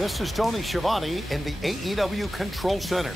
This is Tony Schiavone in the AEW Control Center.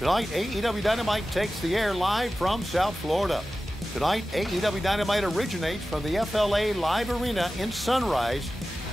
Tonight, AEW Dynamite takes the air live from South Florida. Tonight, AEW Dynamite originates from the FLA Live Arena in Sunrise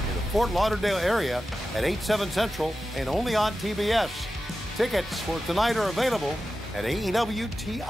in the Fort Lauderdale area at 8, 7 Central and only on TBS. Tickets for tonight are available at AEWTIX.com.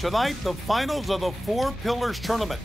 Tonight, the finals of the Four Pillars Tournament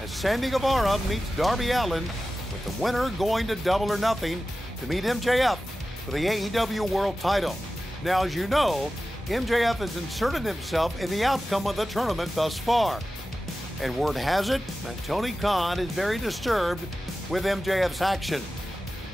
as Sammy Guevara meets Darby Allin, with the winner going to Double or Nothing to meet MJF for the AEW World title. Now, as you know, MJF has inserted himself in the outcome of the tournament thus far. And word has it that Tony Khan is very disturbed with MJF's action.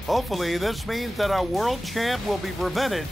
Hopefully, this means that our world champ will be prevented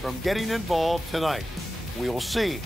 from getting involved tonight. We'll see.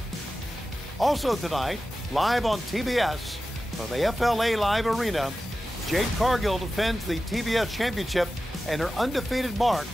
Also tonight, live on TBS from the FLA Live Arena, Jade Cargill defends the TBS Championship and her undefeated mark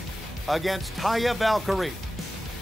against Taya Valkyrie.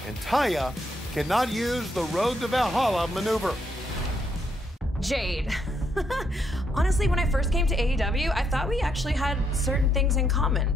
And Taya cannot use the Road to Valhalla maneuver. Jade. Honestly, when I first came to AEW, I thought we actually had certain things in common.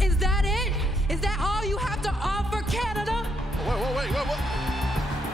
Is that it? Is that all you have to offer, Canada? Wait, wait, wait, wait, wait.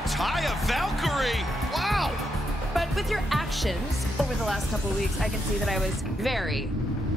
Taya Valkyrie! Wow! But with your actions over the last couple of weeks, I can see that I was very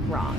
wrong.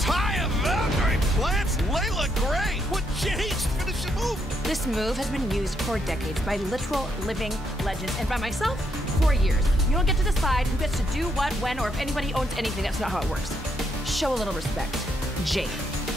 Taya Valkyrie plants Leila Grey. What Jade's finishing move? This move has been used for decades by literal living legends and by myself for years. You don't get to decide who gets to do what, when, or if anybody owns anything. That's not how it works. Show a little respect. Jade.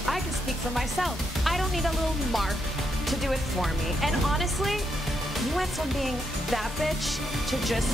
I can speak for myself. I don't need a little mark to do it for me. And honestly, you went from being that bitch to just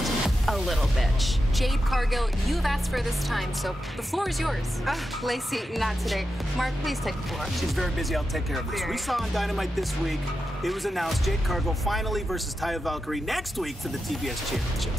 a little bitch. Jade Cargill, you've asked for this time, so the floor is yours. Uh, Lacey, not today. Mark, please take the floor. She's very busy. I'll take care of this. Very. We saw on Dynamite this week, it was announced Jade Cargill finally versus Taya Valkyrie next week for the TBS Championship.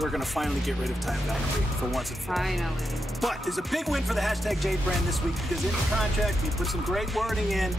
We're going to finally get rid of Taya Valkyrie for once and for all. Finally. But there's a big win for the hashtag Jade brand this week because in the contract, we put some great wording in.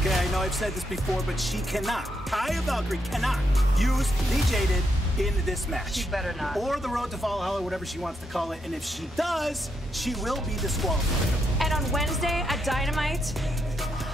Okay, I know I've said this before, but she cannot, Taya Valkyrie cannot use the Jaded in this match. She better not. Or the Road to Valhalla, whatever she wants to call it. And if she does, she will be disqualified. And on Wednesday at Dynamite,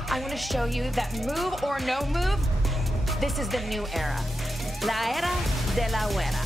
I'm going to show you that move or no move, this is the new era. La era de la güera.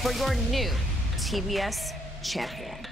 For your new TBS champion.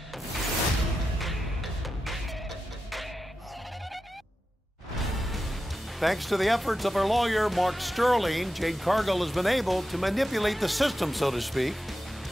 Thanks to the efforts of our lawyer, Mark Sterling, Jade Cargill has been able to manipulate the system, so to speak,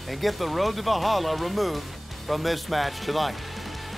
and get the road to Valhalla removed from this match tonight.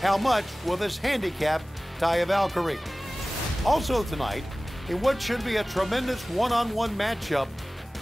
How much will this handicap Taya Valkyrie? Also tonight, in what should be a tremendous one-on-one matchup,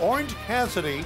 Orange Cassidy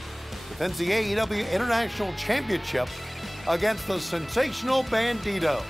defends the AEW International Championship against the sensational Bandito.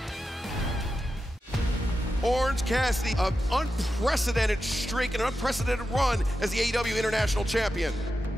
Orange Cassidy, an unprecedented streak and an unprecedented run as the AEW International Champion.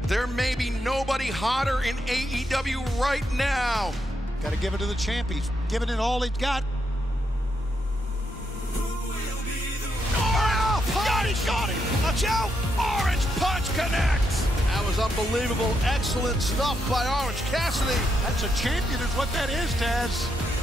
There may be nobody hotter in AEW right now. Got to give it to the champ. He's giving it all he's got. Oh, got it, got it. Watch out. Orange Punch connects. That was unbelievable. Excellent stuff by Orange Cassidy. That's a champion is what that is, Taz.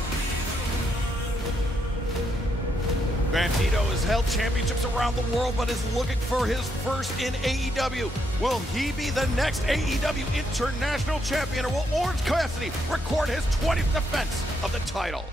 Bandito has held championships around the world, but is looking for his first in AEW. Will he be the next AEW International Champion, or will Orange Cassidy record his 20th defense of the title?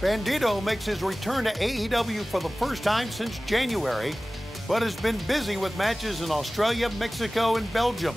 Bandito makes his return to AEW for the first time since January, but has been busy with matches in Australia, Mexico, and Belgium.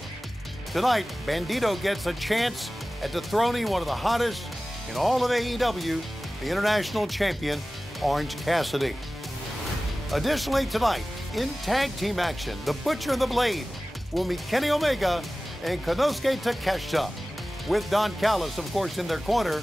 Tonight, Bandito gets a chance at dethroning one of the hottest in all of AEW, the international champion, Orange Cassidy. Additionally, tonight, in tag team action, the Butcher and the Blade will meet Kenny Omega and Konosuke Takeshita, with Don Callis, of course, in their corner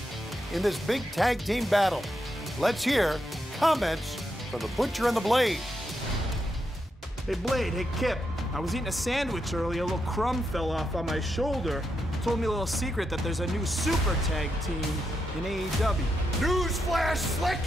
in this big tag team battle. Let's hear comments from the Butcher and the Blade. Hey Blade, hey Kip. I was eating a sandwich earlier, a little crumb fell off on my shoulder. Told me a little secret that there's a new super tag team in AEW. Newsflash, Slick!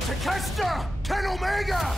Takeshita! Ken Omega!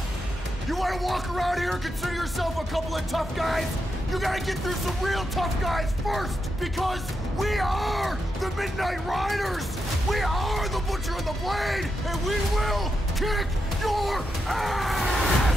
You want to walk around here and consider yourself a couple of tough guys? You gotta get through some real tough guys first, because we are the Midnight Riders! We are the Butcher and the Blade, and we will kick your ass!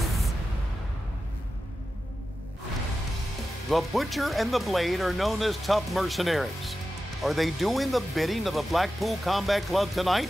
The Butcher and the Blade are known as tough mercenaries. Are they doing the bidding of the Blackpool Combat Club tonight?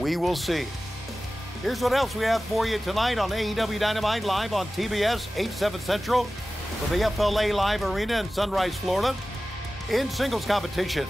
We will see. Here's what else we have for you tonight on AEW Dynamite Live on TBS 8, 7 Central for the FLA Live Arena in Sunrise, Florida. In singles competition,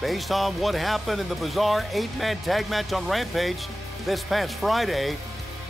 based on what happened in the bizarre eight-man tag match on Rampage this past Friday,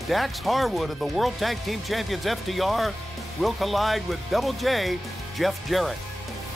Dax Harwood of the World Tag Team Champions FTR will collide with Double J Jeff Jarrett.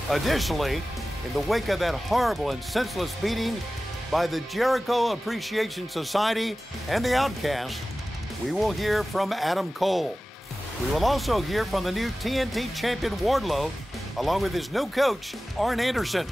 Additionally, in the wake of that horrible and senseless beating by the Jericho Appreciation Society and the Outcast, we will hear from Adam Cole. We will also hear from the new TNT champion Wardlow, along with his new coach, Arn Anderson.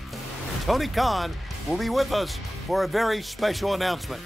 Tony Khan will be with us for a very special announcement.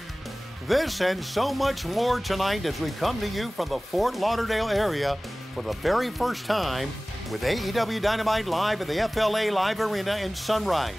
This and so much more tonight as we come to you from the Fort Lauderdale area for the very first time with AEW Dynamite Live at the FLA Live Arena in Sunrise.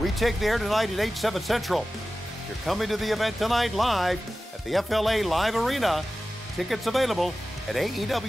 We take the air tonight at 8, 7 Central. You're coming to the event tonight live at the FLA Live Arena. Tickets available at AEWTIX.com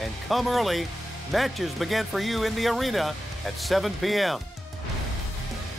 and come early. Matches begin for you in the arena at 7 p.m.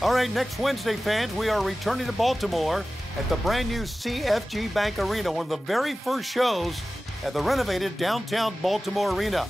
All right, next Wednesday, fans, we are returning to Baltimore at the brand new CFG Bank Arena, one of the very first shows at the renovated downtown Baltimore Arena.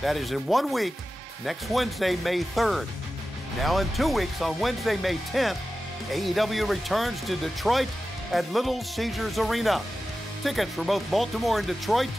That is in one week, next Wednesday, May 3rd. Now, in two weeks, on Wednesday, May 10th, AEW returns to Detroit at Little Caesars Arena. Tickets for both Baltimore and Detroit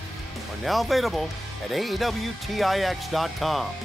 are now available at AEWTIX.com.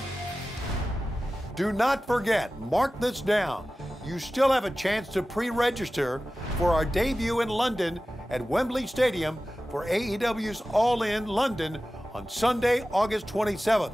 Do not forget, mark this down. You still have a chance to pre register for our debut in London at Wembley Stadium for AEW's All In London on Sunday, August 27th.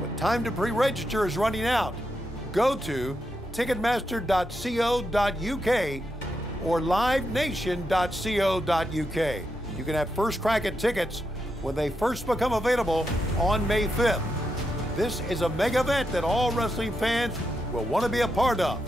But time to pre register is running out. Go to ticketmaster.co.uk or livenation.co.uk. You can have first crack at tickets when they first become available on May 5th. This is a mega event that all wrestling fans will want to be a part of.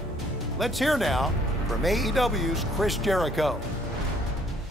Let's hear now from AEW's Chris Jericho.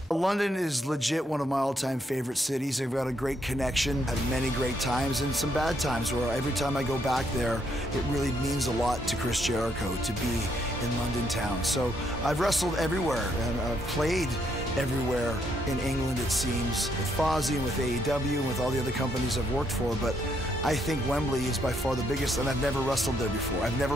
London is legit one of my all-time favorite cities. I've got a great connection, had many great times and some bad times where every time I go back there, it really means a lot to Chris Jericho to be in London town. So I've wrestled everywhere and I've played everywhere in England, it seems, with Fozzy and with AEW and with all the other companies I've worked for. But I think Wembley is by far the biggest, and I've never wrestled there before. I've never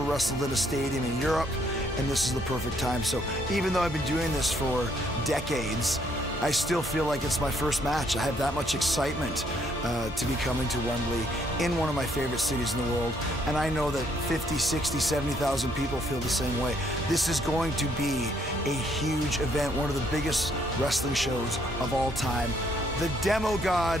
wrestled in a stadium in Europe, and this is the perfect time. So even though I've been doing this for decades, I still feel like it's my first match. I have that much excitement uh, to be coming to Wembley in one of my favorite cities in the world. And I know that 50, 60, 70,000 people feel the same way. This is going to be a huge event, one of the biggest wrestling shows of all time. The Demo God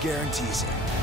guarantees it.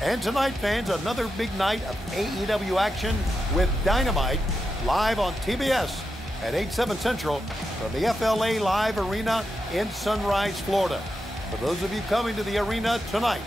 And tonight, fans, another big night of AEW action with Dynamite live on TBS at 8, 7 Central from the FLA Live Arena in Sunrise, Florida. For those of you coming to the arena tonight,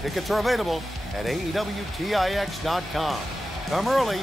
tickets are available at AEWTIX.com. Come early.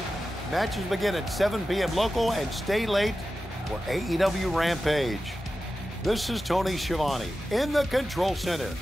Matches begin at 7 p.m. local and stay late for AEW Rampage. This is Tony Schiavone in the Control Center.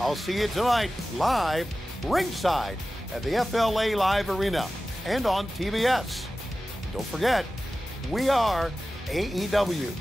I'll see you tonight live ringside at the FLA Live Arena and on TBS. Don't forget, we are AEW.